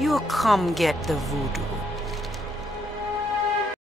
You come get the voodoo.